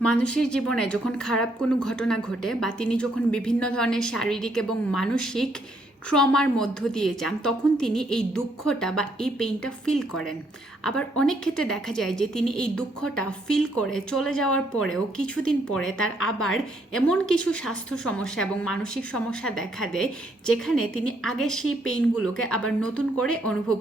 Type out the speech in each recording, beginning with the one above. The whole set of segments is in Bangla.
মানুষের জীবনে যখন খারাপ কোনো ঘটনা ঘটে বা তিনি যখন বিভিন্ন ধরনের শারীরিক এবং মানসিক ট্রমার মধ্য দিয়ে যান, তখন তিনি এই দুঃখটা বা এই পেইনটা ফিল করেন। আবার অনেক ক্ষেত্রে দেখা যায় যে তিনি এই দুঃখটা ফিল করে চলে যাওয়ার পরেও কিছুদিন পরে তার আবার এমন কিছু স্বাস্থ্য সমস্যা এবং মানসিক সমস্যা দেখা দেয়, যেখানে তিনি আগে সেই পেইনগুলোকে আবার নতুন করে অনুভব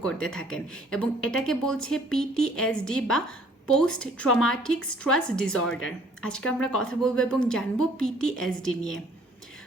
করতে থাকেন এবং এটাকে বলছে পিটিএসডি বা পোস্ট ট্রমাটিক স্ট্রেস ডিসঅর্ডার আজকে আমরা কথা বলব এবং জানব পিটিএসডি নিয়ে।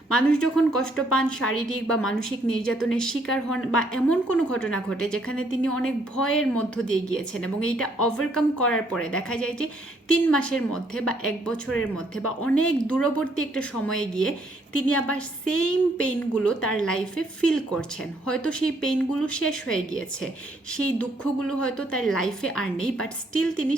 মানুষ যখন কষ্ট পান, শারীরিক বা মানসিক নির্যাতনের শিকার হন বা এমন কোনো ঘটনা ঘটে যেখানে তিনি অনেক ভয়ের মধ্য দিয়ে গিয়েছেন এবং এইটা ওভারকাম করার পরে দেখা যায় যে তিন মাসের মধ্যে বা এক বছরের মধ্যে বা অনেক দূরবর্তী একটা সময়ে গিয়ে তিনি আবার সেম পেইনগুলো তার লাইফে ফিল করছেন। হয়তো সেই পেইনগুলো শেষ হয়ে গিয়েছে। সেই দুঃখগুলো হয়তো তার লাইফে আর নেই বাট স্টিল তিনি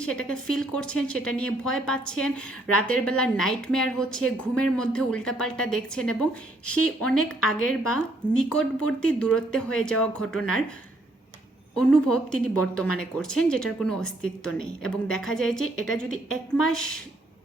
সেটাকে ফিল করছেন, সেটা নিয়ে ভয় পাচ্ছেন। রাতের বেলা নাইটমেয়ার হচ্ছে, ঘুমের মধ্যে উল্টাপাল্টা দেখছেন এবং সেই অনেক আগের বা নিকটবর্তী দূরত্বে হয়ে যাওয়া ঘটনার অনুভব তিনি বর্তমানে করছেন, যেটার কোনো অস্তিত্ব নেই। এবং দেখা যায় যে এটা যদি এক মাস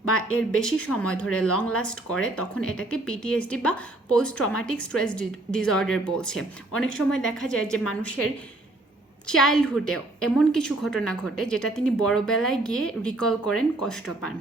বা এর বেশি সময় ধরে লং লাস্ট করে, তখন এটাকে পিটিএসডি বা পোস্ট ট্রমাটিক স্ট্রেস ডিসঅর্ডার বলছে। অনেক সময় দেখা যায় যে মানুষের চাইল্ডহুডে এমন কিছু ঘটনা ঘটে যেটা তিনি বড়বেলায় গিয়ে রিকল করেন কষ্ট পান।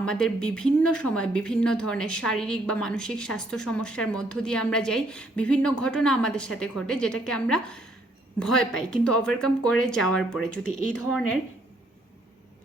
আমাদের বিভিন্ন সময় বিভিন্ন ধরনের শারীরিক বা মানসিক স্বাস্থ্য সমস্যার মধ্য দিয়ে আমরা যাই, বিভিন্ন ঘটনা আমাদের সাথে ঘটে যেটাকে আমরা ভয় পাই, কিন্তু ওভারকাম করে যাওয়ার পরে যদি এই ধরনের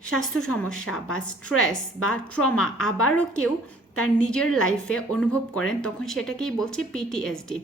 স্বাস্থ্য সমস্যা বা স্ট্রেস বা ট্রমা আবারও কেউ তার নিজের লাইফে অনুভব করেন, তখন সেটাকেই বলছে পিটিএসডি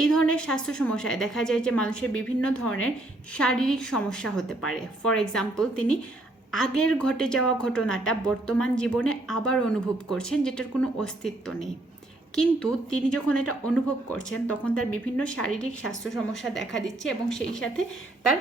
এই ধরনের স্বাস্থ্য সমস্যায় দেখা যায় যে মানুষের বিভিন্ন ধরনের শারীরিক সমস্যা হতে পারে। ফর এক্সাম্পল তিনি আগের ঘটে যাওয়া ঘটনাটা বর্তমান জীবনে আবার অনুভব করছেন, যেটার কোনো অস্তিত্ব নেই। কিন্তু তিনি যখন এটা অনুভব করছেন, তখন তার বিভিন্ন শারীরিক স্বাস্থ্য সমস্যা দেখা দিচ্ছে এবং সেই সাথে তার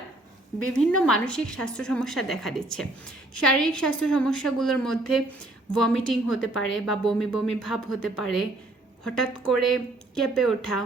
বিভিন্ন মানসিক স্বাস্থ্য সমস্যা দেখা দিচ্ছে। শারীরিক স্বাস্থ্য সমস্যাগুলোর মধ্যে ভমিটিং হতে পারে বা বমি বমি ভাব হতে পারে। হঠাৎ করে কেঁপে ওঠা,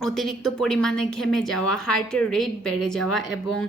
অতিরিক্ত পরিমাণে ঘেমে যাওয়া হার্টের রেট বেড়ে যাওয়া এবং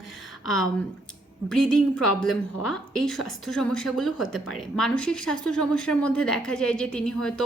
ব্রিদিং প্রবলেম হওয়া এই স্বাস্থ্য সমস্যাগুলো হতে পারে। মানসিক স্বাস্থ্য সমস্যার মধ্যে দেখা যায় যে তিনি হয়তো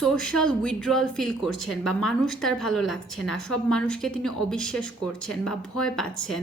সোশ্যাল উইথড্রল ফিল করছেন বা মানুষ তার ভালো লাগছে না, সব মানুষকে তিনি অবিশ্বাস করছেন বা ভয় পাচ্ছেন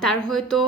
তার হয়তো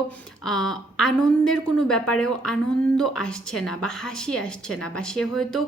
আনন্দের কোনো ব্যাপারেও আনন্দ আসছে না বা হাসি আসছে না বা সে হয়তো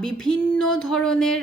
বিভিন্ন ধরনের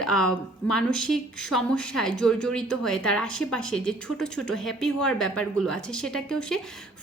মানসিক সমস্যায় জর্জরিত হয়ে তার আশেপাশে যে ছোট ছোট হ্যাপি হওয়ার ব্যাপারগুলো আছে সেটাকেও সে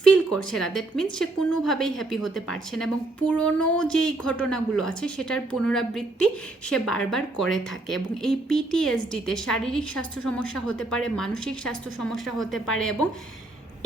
ফিল করছে না। দ্যাট মিনস সে কোনোভাবেই হ্যাপি হতে পারছে না এবং পুরনো যেই ঘটনাগুলো আছে সেটার পুনরাবৃত্তি সে বারবার করে থাকে এবং এই পিটিএসডিতে শারীরিক স্বাস্থ্য সমস্যা হতে পারে, মানসিক স্বাস্থ্য সমস্যা হতে পারে এবং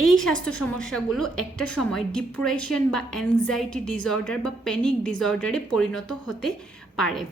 এই স্বাস্থ্য সমস্যাগুলো একটা সময় ডিপ্রেশন বা অ্যাংজাইটি ডিসঅর্ডার বা প্যানিক ডিসঅর্ডারে পরিণত হতে পারে।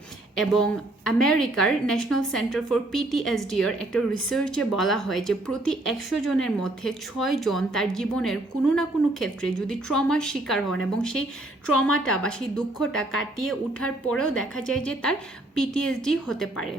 এবং আমেরিকার ন্যাশনাল সেন্টার ফর পিটিএসডির একটা রিসার্চে বলা হয় যে প্রতি একশো জনের মধ্যে ছয় জন তার জীবনের কোনো না কোনো ক্ষেত্রে যদি ট্রমার শিকার হন এবং সেই ট্রমাটা বা সেই দুঃখটা কাটিয়ে ওঠার পরেও দেখা যায় যে তার পিটিএসডি হতে পারে।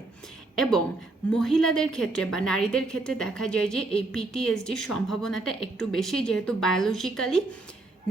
এবং মহিলাদের ক্ষেত্রে বা নারীদের ক্ষেত্রে দেখা যায় যে এই পিটিএসডির সম্ভাবনাটা একটু বেশি যেহেতু বায়োলজিক্যালি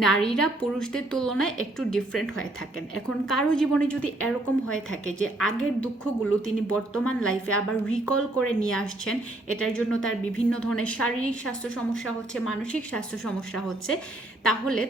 নারীরা পুরুষদের তুলনায় একটু ডিফারেন্ট হয়ে থাকেন। এখন কারও জীবনে যদি এরকম হয়ে থাকে যে আগের দুঃখগুলো তিনি বর্তমান লাইফে আবার রিকল করে নিয়ে আসছেন, এটার জন্য তার বিভিন্ন ধরনের শারীরিক স্বাস্থ্য সমস্যা হচ্ছে, মানসিক স্বাস্থ্য সমস্যা হচ্ছে, তাহলে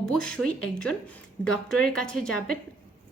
অবশ্যই একজন ডক্টরের কাছে যাবেন।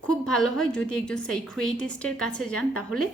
খুব ভালো হয় যদি একজন সাইক্রিয়েটিস্টের কাছে যান, তাহলে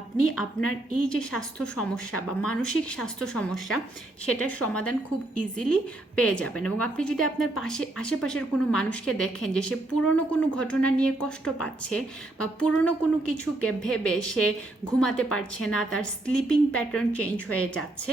আপনি আপনার এই যে স্বাস্থ্য সমস্যা বা মানসিক স্বাস্থ্য সমস্যা, সেটার সমাধান খুব ইজিলি পেয়ে যাবেন। এবং আপনি যদি আপনার পাশে, আশেপাশের কোনো মানুষকে দেখেন যে সে পুরনো কোনো ঘটনা নিয়ে কষ্ট পাচ্ছে বা পুরনো কোনো কিছুকে ভেবে সে ঘুমাতে পারছে না, তার স্লিপিং প্যাটার্ন চেঞ্জ হয়ে যাচ্ছে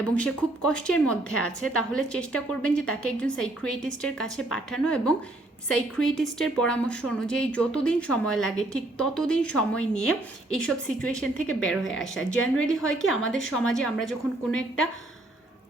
এবং সে খুব কষ্টের মধ্যে আছে, তাহলে চেষ্টা করবেন যে তাকে একজন সাইক্রিয়েটিস্টের কাছে পাঠানো এবং সাইক্রিয়েটিস্টের পরামর্শ অনুযায়ী যতদিন সময় লাগে, ঠিক ততদিন সময় নিয়ে এইসব সিচুয়েশন থেকে বের হয়ে আসা। জেনারেলি হয় কি, আমাদের সমাজে আমরা যখন কোনো একটা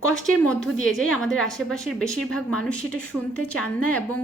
কষ্টের মধ্য দিয়ে যাই, আমাদের আশেপাশের বেশিরভাগ মানুষ সেটা শুনতে চান না এবং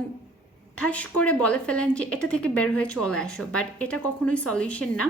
ঠাস করে বলে ফেলেন যে এটা থেকে বের হয়ে চলে আসো বাট এটা কখনোই সলিউশন না।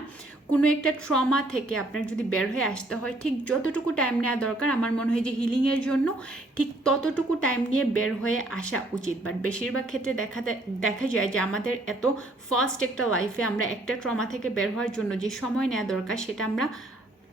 কোনো একটা ট্রমা থেকে আপনার যদি বের হয়ে আসতে হয়, ঠিক যতটুকু টাইম নেওয়া দরকার, আমার মনে হয় যে হিলিংয়ের জন্য ঠিক ততটুকু টাইম নিয়ে বের হয়ে আসা উচিত। বাট বেশিরভাগ ক্ষেত্রে দেখা দেখা যায় যে আমাদের এত ফার্স্ট একটা লাইফে আমরা একটা ট্রমা থেকে বের হওয়ার জন্য যে সময় নেওয়া দরকার, সেটা আমরা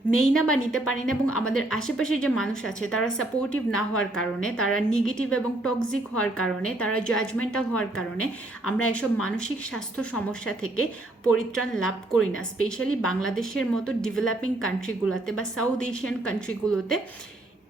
নেই না বা নিতে পারি না এবং আমাদের আশেপাশে যে মানুষ আছে, তারা সাপোর্টিভ না হওয়ার কারণে, তারা নেগেটিভ এবং টক্সিক হওয়ার কারণে, তারা জাজমেন্টাল হওয়ার কারণে আমরা এসব মানসিক স্বাস্থ্য সমস্যা থেকে পরিত্রাণ লাভ করি না। স্পেশালি বাংলাদেশের মতো ডেভেলপিং কান্ট্রিগুলোতে বা সাউথ এশিয়ান কান্ট্রিগুলোতে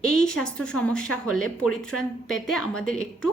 এই স্বাস্থ্য সমস্যা হলে পরিত্রাণ পেতে আমাদের একটু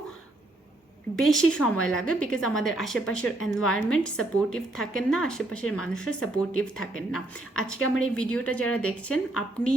বেশি সময় লাগে বিকজ আমাদের আশেপাশের এনভায়রনমেন্ট সাপোর্টিভ থাকেন না, আশেপাশের মানুষরা সাপোর্টিভ থাকেন না। আজকে আমার এই ভিডিওটা যারা দেখছেন, আপনি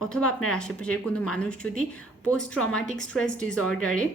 অথবা আপনার আশেপাশের কোনো মানুষ যদি পোস্ট ট্রমাটিক স্ট্রেস ডিসঅর্ডারে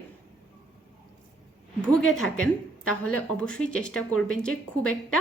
ভুগে থাকেন, তাহলে অবশ্যই চেষ্টা করবেন যে খুব একটা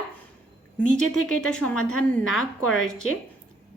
নিজে থেকে এটা সমাধান না করার চেয়ে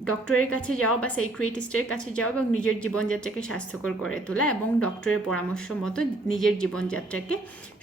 ডক্টরের কাছে যাওয়া বা সাইক্রিয়েটিস্টের কাছে যাওয়া এবং নিজের জীবনযাত্রাকে স্বাস্থ্যকর করে তোলা এবং ডক্টরের পরামর্শ মতো নিজের জীবনযাত্রাকে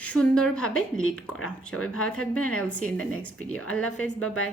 সুন্দরভাবে লিড করা। সবাই ভালো থাকবেন আর I will see in the next video আল্লাহ হাফেজ বা বাই